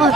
There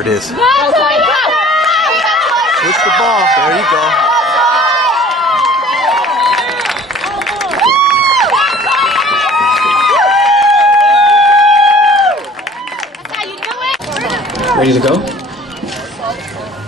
it is. Go, Clay, go! Switch the ball. There you go. Ready to go?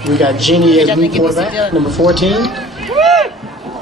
We got Jenny as new quarterback, number 14.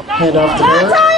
Hand off the her.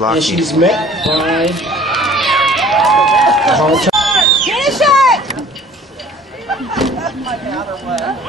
No And she's met by Paul Ch- Finish it!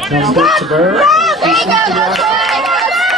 Comes back to Bird. She's shoots to the outside.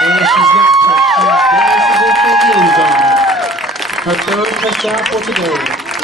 And she's not touched. She dances into the end zone. Her third touchdown for today.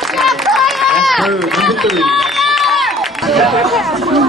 That's Bird, number three.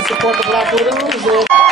Support the Black Widows.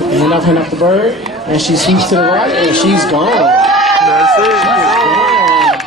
And- Hand off, hand off the bird, and she sweeps to the right, and she's gone. That's it. Gone.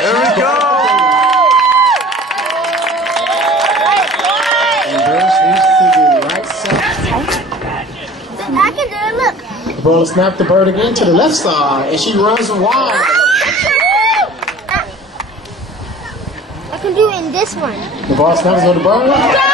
There we go. And bird sweeps to the right side. I can do it. The ball is snapped the bird again to the left side, and she runs wide. I can do it in this one. The ball snaps on the bird.